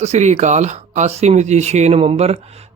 ਸਤਿ ਸ੍ਰੀ ਅਕਾਲ। ਅੱਜ ਸੀ ਮਿਤੀ 6 ਨਵੰਬਰ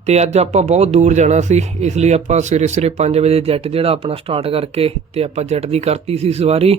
ਤੇ ਅੱਜ ਆਪਾਂ ਬਹੁਤ ਦੂਰ ਜਾਣਾ ਸੀ, ਇਸ ਲਈ ਆਪਾਂ ਸਵੇਰੇ ਸਵੇਰੇ 5 ਵਜੇ ਜੈਟ ਜਿਹੜਾ ਆਪਣਾ ਸਟਾਰਟ ਕਰਕੇ ਤੇ ਆਪਾਂ ਜੈਟ ਦੀ ਕਰਤੀ ਸੀ ਸਵਾਰੀ।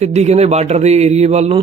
ਸਿੱਧੀ ਕਹਿੰਦੇ ਬਾਰਡਰ ਦੇ ਏਰੀਏ ਵੱਲ ਨੂੰ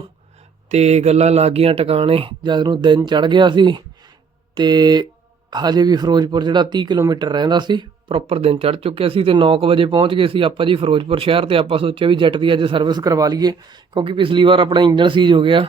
ਤੇ ਗੱਲਾਂ ਲੱਗ ਗਈਆਂ ਟਿਕਾਣੇ, ਜਦ ਨੂੰ ਦਿਨ ਚੜ ਗਿਆ ਸੀ ਤੇ ਹਜੇ ਵੀ ਫਿਰੋਜ਼ਪੁਰ ਜਿਹੜਾ 30 ਕਿਲੋਮੀਟਰ ਰਹਿੰਦਾ ਸੀ ਪ੍ਰੋਪਰ ਦਿਨ ਚੜ ਚੁੱਕਿਆ ਸੀ ਤੇ 9 ਵਜੇ ਪਹੁੰਚ ਗਏ ਸੀ ਆਪਾਂ ਜੀ ਫਿਰੋਜ਼ਪੁਰ ਸ਼ਹਿਰ ਤੇ ਆਪਾਂ ਸੋਚਿਆ ਵੀ ਜੈਟ ਦੀ ਅੱਜ ਸਰਵਿਸ ਕਰਵਾ ਲਈਏ, ਕਿਉਂਕਿ ਪਿਛਲੀ ਵਾਰ ਆਪਣਾ ਇੰਜਨ ਸੀਜ ਹੋ ਗਿਆ।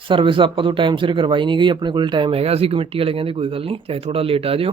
ਸਰਵਿਸ ਆਪਾਂ ਤੋਂ ਟਾਈਮ ਸਿਰ ਕਰਵਾਈ ਨਹੀਂ ਗਈ, ਆਪਣੇ ਕੋਲ ਟਾਈਮ ਹੈਗਾ ਸੀ ਕਮੇਟੀ ਵਾਲੇ ਕਹਿੰਦੇ ਕੋਈ ਗੱਲ ਨਹੀਂ, ਚਾਹੇ ਥੋੜਾ ਲੇਟ ਆ ਜਿਓ।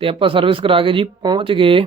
ਤੇ ਆਪਾਂ ਸਰਵਿਸ ਕਰਾ ਕੇ ਜੀ ਪਹੁੰਚ ਗਏ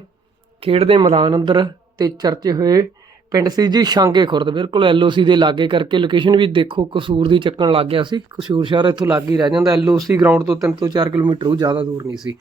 ਖੇਡ ਦੇ ਮੈਦਾਨ ਅੰਦਰ ਤੇ ਚਰਚੇ ਹੋਏ ਪਿੰਡ ਸੀ ਜੀ ਸ਼ਾਂਗੇ ਖੁਰਦ। ਬਿਲਕੁਲ ਐਲਓਸੀ ਦੇ ਲਾਗੇ ਕਰਕੇ ਲੋਕੇਸ਼ਨ ਵੀ ਦੇਖੋ, ਕਸੂਰ ਦੀ ਚੱਕਣ ਲੱਗ ਗਿਆ ਸੀ। ਕਸੂਰ ਸ਼ਹਿਰ ਇੱਥੋਂ ਲੱਗ ਹੀ ਰਹਿ ਜਾਂਦਾ। ਐਲਓਸੀ ਗਰਾਊਂਡ ਤੋਂ 3 ਤੋਂ 4 ਕਿਲੋਮੀਟਰ ਉਹ ਜ਼ਿਆਦਾ ਦੂਰ ਨਹੀਂ ਸੀ।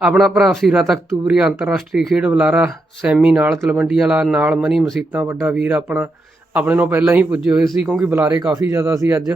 ਆਪਣਾ ਭਰਾ ਸੀਰਾ ਤਖਤੂਬਰੀ ਅੰਤਰਰਾਸ਼ਟਰੀ ਖੇਡ ਬੁਲਾਰਾ, ਸੈਮੀ ਨਾਲ ਤਲਵੰਡੀ ਵਾਲਾ, ਨਾਲ ਮਨੀ ਮਸੀਤਾਂ ਵੱਡਾ ਵੀਰ ਆਪਣਾ। ਆਪਣੇ ਨੂੰ ਪਹਿਲਾਂ ਹੀ ਪੁੱਜੇ ਹੋਏ ਸੀ ਕਿਉਂਕਿ ਬੁਲਾਰੇ ਕਾਫੀ ਜ਼ਿਆਦਾ ਸੀ ਅੱਜ।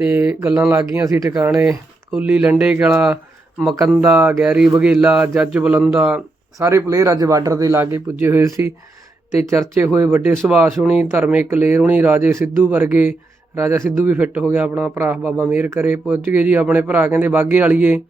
ਅਤੇ ਗੱਲਾਂ ਲੱਗ ਗਈਆਂ ਸੀ ਟਿਕਾਣੇ। ਕੁੱਲੀ, ਲੰਡੇ ਕਲਾ, ਮਕੰਦਾ, ਗੈਰੀ, ਬਘੇਲਾ, ਜੱਜ ਬੁਲੰਦਾ, ਸਾਰੇ ਪਲੇਅਰ ਅੱਜ ਬਾਰਡਰ ਦੇ ਲਾਗੇ ਪੁੱਜੇ ਹੋਏ ਸੀ ਅਤੇ ਚਰਚੇ ਹੋਏ ਵੱਡੇ ਸੁਭਾਸ਼ ਹੋਣੀ, ਧਰਮੇ ਕਲੇਰ ਹੋਣੀ, ਰਾਜੇ ਸਿੱਧੂ ਵਰਗੇ। ਰਾਜਾ ਸਿੱਧੂ ਵੀ ਫਿੱਟ ਹੋ ਗਿਆ, ਆਪਣਾ ਭਰਾ ਬਾਬਾ ਮੇਰ ਕਰੇ। ਪੁੱਜ ਗਏ ਜੀ ਆਪਣੇ ਭਰਾ, ਕਹਿੰਦੇ ਬਾਗੇ ਵਾਲੀਏ,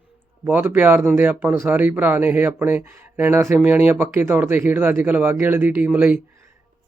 ਬਹੁਤ ਪਿਆਰ ਦਿੰਦੇ ਆਪਾਂ ਨੂੰ ਸਾਰੇ ਹੀ ਭਰਾ ਨੇ ਇਹ ਆਪਣੇ। ਰੈਣਾ ਸਿਮਿਆਣੀਆਂ ਪੱਕੇ ਤੌਰ ਤੇ ਖੇਡਦਾ ਅੱਜ ਕੱਲ੍ਹ ਬਾਗੇ ਵਾਲੇ ਦੀ ਟੀਮ ਲਈ।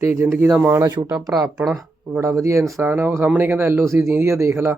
ਤੇ ਜ਼ਿੰਦਗੀ ਦਾ ਮਾਣ ਆ, ਛੋਟਾ ਭਰਾ ਆਪਣਾ, ਬੜਾ ਵਧੀਆ ਇਨਸਾਨ ਆ, ਉਹ ਸਾਹਮਣੇ ਕਹਿੰਦਾ ਐਲਓਸੀ ਦੀਂਦੀ ਆ, ਦੇਖ ਲਾ।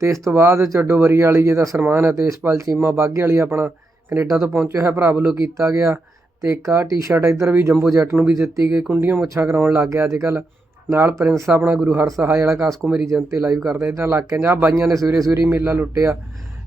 ਤੇ ਇਸ ਤੋਂ ਬਾਅਦ ਚੱਡੋ ਵਰੀ ਵਾਲੀ ਜਿਹਦਾ ਸਨਮਾਨ ਹੈ ਤੇਜਪਾਲ ਚੀਮਾ ਬਾਗੇ ਵਾਲੀ ਆਪਣਾ ਕੈਨੇਡਾ ਤੋਂ ਪਹੁੰਚਿਆ ਹੋਇਆ ਭਰਾ ਵੱਲੋਂ ਕੀਤਾ ਗਿਆ ਤੇ ਇੱਕ ਆਹ ਟੀ-ਸ਼ਰਟ ਇੱਧਰ ਵੀ ਜੰਬੋ ਜੱਟ ਨੂੰ ਵੀ ਦਿੱਤੀ ਗਈ, ਕੁੰਡੀਆਂ ਮੁੱਛਾਂ ਕਰਾਉਣ ਲੱਗ ਗਿਆ ਅੱਜ ਕੱਲ ਨਾਲ ਪ੍ਰਿੰਸ ਆਪਣਾ ਗੁਰੂ ਹਰ ਸਹਾਇ ਵਾਲਾ ਕਾਸਕੋ ਮੇਰੀ ਜਨਤੇ ਲਾਈਵ ਕਰਦਾ ਇਹਨਾਂ ਇਲਾਕਿਆਂ 'ਚ ਆਹ ਬਾਈਆਂ ਨੇ ਸਵੇਰੇ ਸਵੇਰੇ ਹੀ ਮੇਲਾ ਲੁੱਟਿਆ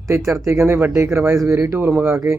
ਤੇ ਚਰਚੇ ਕਹਿੰਦੇ ਵੱਡੇ ਕਰਵਾਏ ਸਵੇਰੇ ਹੀ ਢੋਲ ਮਗਾ ਕੇ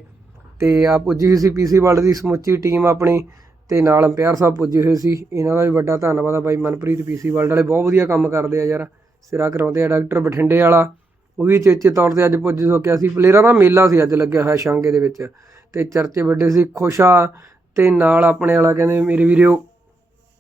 ਤੇ ਆ ਪੁੱਜੀ ਹੋਈ ਸੀ ਪੀਸੀ ਵਰਲਡ ਦੀ ਸਮੁੱਚੀ ਟੀਮ ਆਪਣੀ ਤੇ ਨਾਲ ਅੰਪਾਇਰ ਸਾਹਿਬ ਪੁੱਜੇ ਹੋਏ ਸੀ। ਇਹਨਾਂ ਦਾ ਵੀ ਵੱਡਾ ਧੰਨਵਾਦ ਆ ਬਾਈ ਮਨਪ੍ਰੀਤ ਪੀਸੀ ਵਰਲਡ ਵਾਲੇ, ਬਹੁਤ ਵਧੀਆ ਕੰਮ ਕਰਦੇ ਆ ਯਾਰ। ਸਿਰਾ ਕਰਾਉਂਦੇ ਆ, ਡਾਕਟਰ ਬਠਿੰਡੇ ਵਾਲਾ, ਉਹ ਵੀ ਚੇਚੇ ਤੌਰ ਤੇ ਅੱਜ ਪੁੱਜ ਸੋਕਿਆ ਸੀ। ਪਲੇਅਰਾਂ ਦਾ ਮੇਲਾ ਸੀ ਅੱਜ ਲੱਗਿਆ ਹੋਇਆ ਸ਼ਾਂਗੇ ਦੇ ਵਿੱਚ। ਤੇ ਚਰਚੇ ਵੱਡੇ ਸੀ, ਖੁਸ਼ਾ ਤੇ ਨਾਲ ਆਪਣੇ ਵਾਲਾ ਕਹਿੰਦੇ ਮੇਰੇ ਵੀਰੋ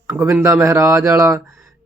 ਗੋਬਿੰਦਾ ਮਹਾਰਾਜ ਵਾਲਾ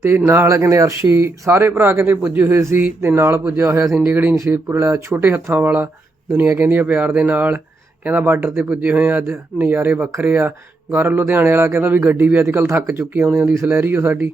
ਤੇ ਨਾਲ ਕਹਿੰਦੇ ਅਰਸ਼ੀ, ਸਾਰੇ ਭਰਾ ਕਹਿੰਦੇ ਪੁੱਜੇ ਹੋਏ ਸੀ ਤੇ ਨਾਲ ਪੁੱਜਿਆ ਹੋਇਆ ਸੀ ਇੰਡੀਗੜੀ ਨਸ਼ੀਪੁਰ ਵਾਲਾ, ਛੋਟੇ ਹੱਥਾਂ ਵਾਲਾ, ਦੁਨੀਆ ਕਹਿੰਦੀ ਆ ਪਿਆਰ ਦੇ ਨਾਲ। ਕਹਿੰਦਾ ਬਾਰਡਰ ਤੇ ਪੁੱਜੇ ਹੋਏ ਆ ਅੱਜ, ਨਜ਼ਾਰੇ ਵੱਖਰੇ ਆ। ਗੌਰਵ ਲੁਧਿਆਣੇ ਵਾਲਾ ਕਹਿੰਦਾ ਵੀ ਗੱਡੀ ਵੀ ਅੱਜ ਕੱਲ ਥੱਕ ਚੁੱਕੀ ਆਉਂਦੀ ਆਉਂਦੀ ਸਲੈਰੀ ਉਹ ਸਾਡੀ।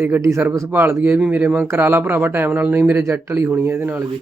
ਤੇ ਗੱਡੀ ਸਰਵਿਸ ਭਾਲਦੀ ਹੈ, ਇਹ ਵੀ ਮੇਰੇ ਵਾਂਗ ਕਰਾ ਲਾ ਭਰਾਵਾ ਟਾਈਮ ਨਾਲ, ਨਹੀਂ ਮੇਰੇ ਜੈਟ ਵਾਲੀ ਹੋਣੀ ਹੈ ਇਹਦੇ ਨਾਲ ਵੀ।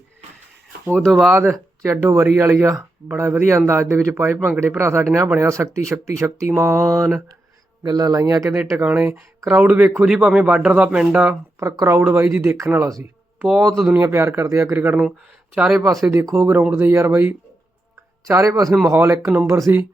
ਉਹ ਤੋਂ ਬਾਅਦ ਚੱਡੋ ਵਰੀ ਵਾਲੀ ਆ, ਬੜਾ ਵਧੀਆ ਅੰਦਾਜ਼ ਦੇ ਵਿੱਚ ਪਾਏ ਭੰਗੜੇ ਭਰਾ ਸਾਡੇ ਨਾਲ ਬਣਿਆ, ਸ਼ਕਤੀ ਸ਼ਕਤੀ, ਸ਼ਕਤੀਮਾਨ। ਗੱਲਾਂ ਲਾਈਆਂ ਕਹਿੰਦੇ ਟਿਕਾਣੇ ਕਰਾਊਡ ਵੇਖੋ ਜੀ, ਭਾਵੇਂ ਬਾਰਡਰ ਦਾ ਪਿੰਡ ਆ, ਪਰ ਕਰਾਊਡ ਬਾਈ ਜੀ ਦੇਖਣ ਵਾਲਾ ਸੀ। ਬਹੁਤ ਦੁਨੀਆ ਪਿਆਰ ਕਰਦੀ ਆ ਕ੍ਰਿਕਟ ਨੂੰ। ਚਾਰੇ ਪਾਸੇ ਦੇਖੋ ਗਰਾਊਂਡ ਦੇ ਯਾਰ ਬਾਈ। ਚਾਰੇ ਪਾਸੇ ਮਾਹੌਲ ਇੱਕ ਨੰਬਰ ਸੀ।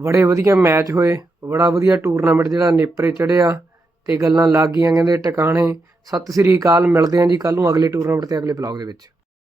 ਬੜੇ ਵਧੀਆ ਮੈਚ ਹੋਏ, ਬੜਾ ਵਧੀਆ ਟੂਰਨਾਮੈਂਟ ਜਿਹੜਾ ਨੇਪਰੇ ਚੜਿਆ ਤੇ ਗੱਲਾਂ ਲੱਗ ਗਈਆਂ, ਕਹਿੰਦੇ ਟਿਕਾਣੇ, ਸਤਿ ਸ੍ਰੀ ਅਕਾਲ, ਮਿਲਦੇ ਆਂ ਜੀ ਕੱਲ ਨੂੰ ਅਗਲੇ ਟੂਰਨਾਮੈਂਟ ਤੇ ਅਗਲੇ ਬਲੌਗ ਦੇ ਵਿੱਚ।